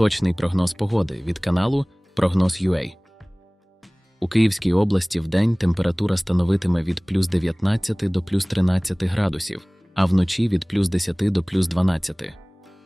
Точний прогноз погоди від каналу Прогноз.UA. У Київській області вдень температура становитиме від плюс 19 до плюс 13 градусів, а вночі від плюс 10 до плюс 12.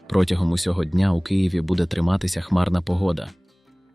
Протягом усього дня у Києві буде триматися хмарна погода.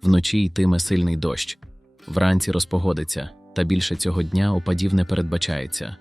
Вночі йтиме сильний дощ. Вранці розпогодиться, та більше цього дня опадів не передбачається.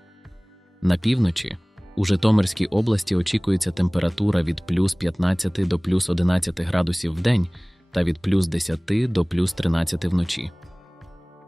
На півночі у Житомирській області очікується температура від плюс 15 до плюс 11 градусів в день та від плюс 10 до плюс 13 вночі.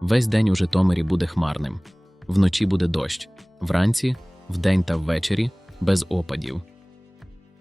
Весь день у Житомирі буде хмарним. Вночі буде дощ, вранці, вдень та ввечері без опадів.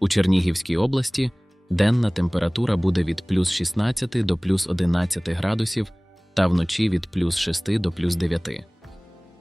У Чернігівській області денна температура буде від плюс 16 до плюс 11 градусів та вночі від плюс 6 до плюс 9.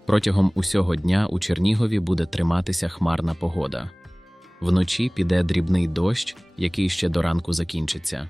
Протягом усього дня у Чернігові буде триматися хмарна погода. Вночі піде дрібний дощ, який ще до ранку закінчиться.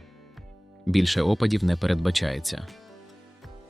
Більше опадів не передбачається.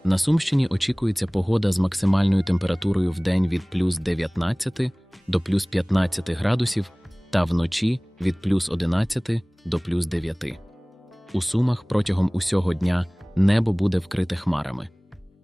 На Сумщині очікується погода з максимальною температурою в день від плюс 19 до плюс 15 градусів та вночі від плюс 11 до плюс 9. У Сумах протягом усього дня небо буде вкрите хмарами.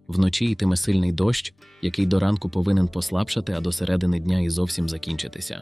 Вночі йтиме сильний дощ, який до ранку повинен послабшати, а до середини дня і зовсім закінчитися.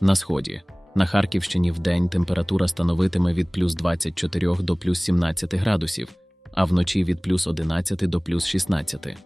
На сході. На Харківщині вдень температура становитиме від плюс 24 до плюс 17 градусів, а вночі від плюс 11 до плюс 16.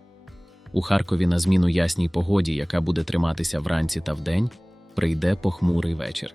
У Харкові на зміну ясній погоді, яка буде триматися вранці та вдень, прийде похмурий вечір.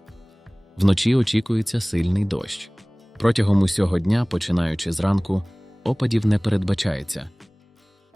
Вночі очікується сильний дощ. Протягом усього дня, починаючи зранку, опадів не передбачається.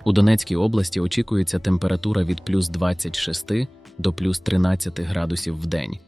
У Донецькій області очікується температура від плюс 26 до плюс 13 градусів в день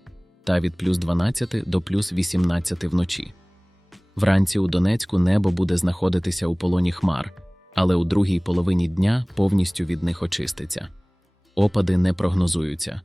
та від плюс 12 до плюс 18 вночі. Вранці у Донецьку небо буде знаходитися у полоні хмар, але у другій половині дня повністю від них очиститься. Опади не прогнозуються.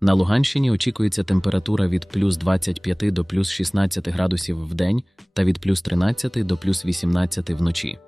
На Луганщині очікується температура від плюс 25 до плюс 16 градусів в день та від плюс 13 до плюс 18 вночі.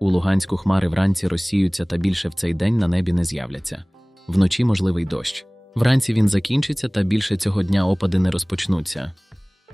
У Луганську хмари вранці розсіються та більше в цей день на небі не з'являться. Вночі можливий дощ. Вранці він закінчиться та більше цього дня опади не розпочнуться.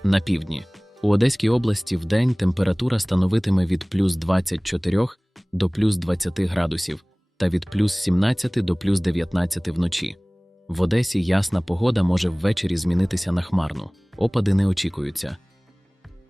На півдні. У Одеській області в день температура становитиме від плюс 24 до плюс 20 градусів та від плюс 17 до плюс 19 вночі. В Одесі ясна погода може ввечері змінитися на хмарну. Опади не очікуються.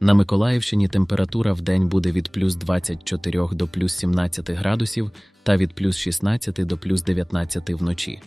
На Миколаївщині температура в день буде від плюс 24 до плюс 17 градусів та від плюс 16 до плюс 19 вночі.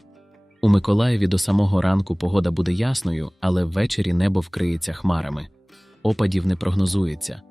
У Миколаєві до самого ранку погода буде ясною, але ввечері небо вкриється хмарами. Опадів не прогнозується.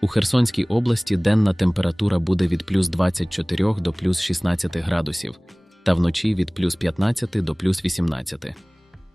У Херсонській області денна температура буде від плюс 24 до плюс 16 градусів, та вночі від плюс 15 до плюс 18.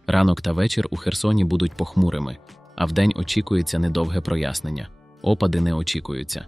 Ранок та вечір у Херсоні будуть похмурими, а вдень очікується недовге прояснення. Опади не очікуються.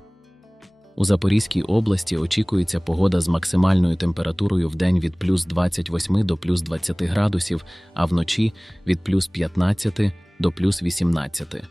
У Запорізькій області очікується погода з максимальною температурою в день від плюс 28 до плюс 20 градусів, а вночі від плюс 15 до плюс 18.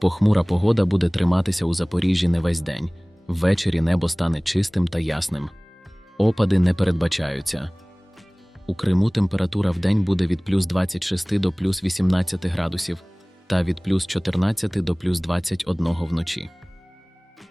Похмура погода буде триматися у Запоріжжі не весь день. Ввечері небо стане чистим та ясним. Опади не передбачаються. У Криму температура в день буде від плюс 26 до плюс 18 градусів та від плюс 14 до плюс 21 вночі.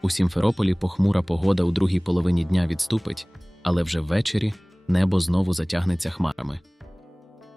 У Сімферополі похмура погода у другій половині дня відступить, але вже ввечері небо знову затягнеться хмарами.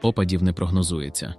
Опадів не прогнозується.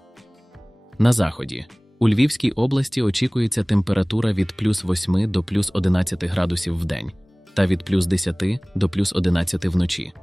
На заході. У Львівській області очікується температура від плюс 8 до плюс 11 градусів в день та від плюс 10 до плюс 11 вночі.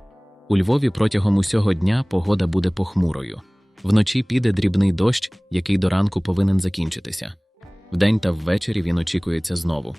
У Львові протягом усього дня погода буде похмурою. Вночі піде дрібний дощ, який до ранку повинен закінчитися. Вдень та ввечері він очікується знову.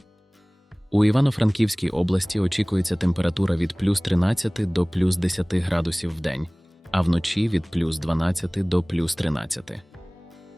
У Івано-Франківській області очікується температура від плюс 13 до плюс 10 градусів в день, а вночі від плюс 12 до плюс 13.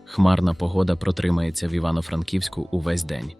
Хмарна погода протримається в Івано-Франківську увесь день.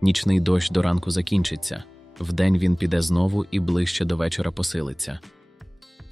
Нічний дощ до ранку закінчиться, вдень він піде знову і ближче до вечора посилиться.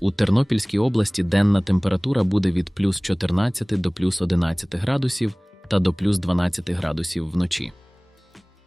У Тернопільській області денна температура буде від плюс 14 до плюс 11 градусів та до плюс 12 градусів вночі.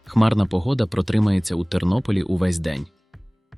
Хмарна погода протримається у Тернополі увесь день.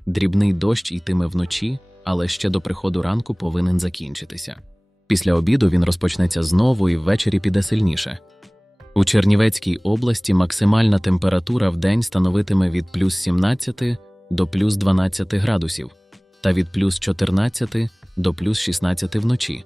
Дрібний дощ йтиме вночі, але ще до приходу ранку повинен закінчитися. Після обіду він розпочнеться знову і ввечері піде сильніше. У Чернівецькій області максимальна температура в день становитиме від плюс 17 до плюс 12 градусів та від плюс 14 до плюс 16 вночі.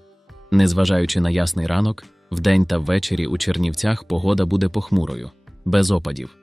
Незважаючи на ясний ранок, вдень та ввечері у Чернівцях погода буде похмурою, без опадів.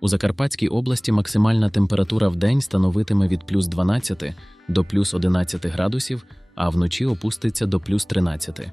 У Закарпатській області максимальна температура в день становитиме від плюс 12 до плюс 11 градусів, а вночі опуститься до плюс 13.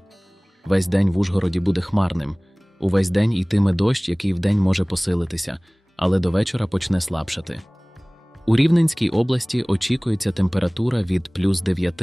Весь день в Ужгороді буде хмарним. Увесь день йтиме дощ, який вдень може посилитися, але до вечора почне слабшати. У Рівненській області очікується температура від плюс 9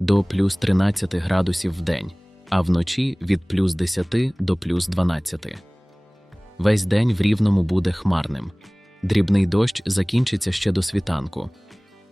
до плюс 13 градусів в день, а вночі від плюс 10 до плюс 12. Весь день в Рівному буде хмарним. Дрібний дощ закінчиться ще до світанку.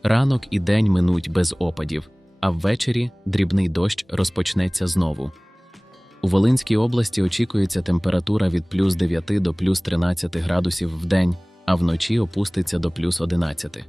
Ранок і день минуть без опадів, а ввечері дрібний дощ розпочнеться знову. У Волинській області очікується температура від плюс 9 до плюс 13 градусів в день, а вночі опуститься до плюс 11.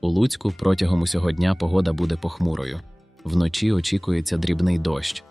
У Луцьку протягом усього дня погода буде похмурою. Вночі очікується дрібний дощ.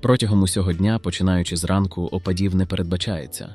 Протягом усього дня, починаючи зранку, опадів не передбачається.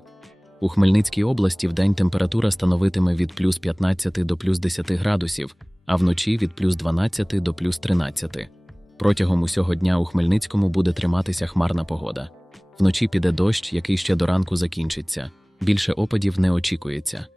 У Хмельницькій області вдень температура становитиме від плюс 15 до плюс 10 градусів, а вночі від плюс 12 до плюс 13. Протягом усього дня у Хмельницькому буде триматися хмарна погода. Вночі піде дощ, який ще до ранку закінчиться. Більше опадів не очікується.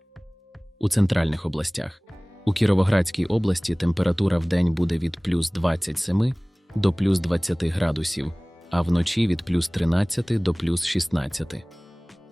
У центральних областях. У Кіровоградській області температура в день буде від плюс 27 до плюс 20 градусів, а вночі від плюс 13 до плюс 16.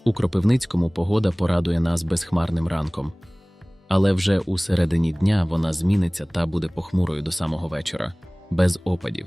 У Кропивницькому погода порадує нас безхмарним ранком. Але вже у середині дня вона зміниться та буде похмурою до самого вечора, без опадів.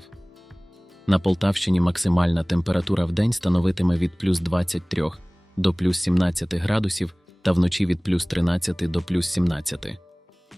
На Полтавщині максимальна температура в день становитиме від плюс 23 до плюс 17 градусів та вночі від плюс 13 до плюс 17.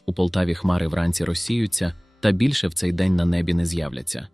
У Полтаві хмари вранці розсіються, та більше в цей день на небі не з'являться.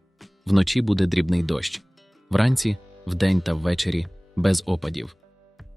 Вночі буде дрібний дощ. Вранці, вдень та ввечері без опадів.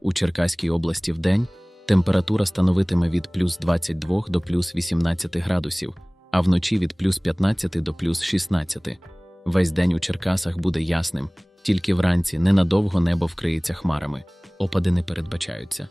У Черкаській області вдень температура становитиме від плюс 22 до плюс 18 градусів, а вночі від плюс 15 до плюс 16. Весь день у Черкасах буде ясним, тільки вранці ненадовго небо вкриється хмарами, опади не передбачаються.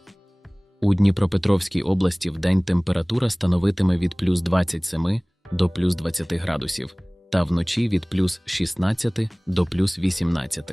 У Дніпропетровській області вдень температура становитиме від плюс 27 до плюс 20 градусів, та вночі від плюс 16 до плюс 18.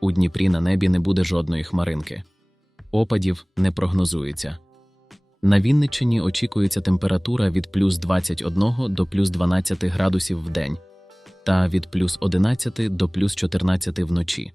У Дніпрі на небі не буде жодної хмаринки. Опадів не прогнозується. На Вінниччині очікується температура від плюс 21 до плюс 12 градусів в день та від плюс 11 до плюс 14 вночі.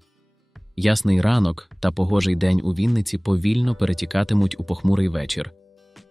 Ясний ранок та погожий день у Вінниці повільно перетікатимуть у похмурий вечір.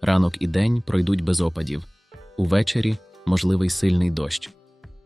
Ранок і день пройдуть без опадів. Увечері можливий сильний дощ.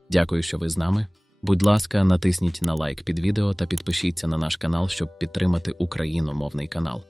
Дякую, що ви з нами. Будь ласка, натисніть на лайк під відео та підпишіться на наш канал, щоб підтримати україномовний канал.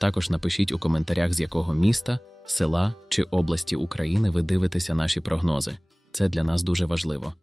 Також напишіть у коментарях, з якого міста, села чи області України ви дивитеся наші прогнози. Це для нас дуже важливо.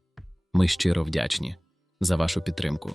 Ми щиро вдячні за вашу підтримку.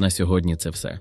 На сьогодні це все.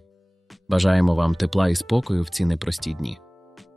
Бажаємо вам тепла і спокою в ці непрості дні.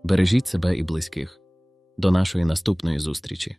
Бережіть себе і близьких. До нашої наступної зустрічі!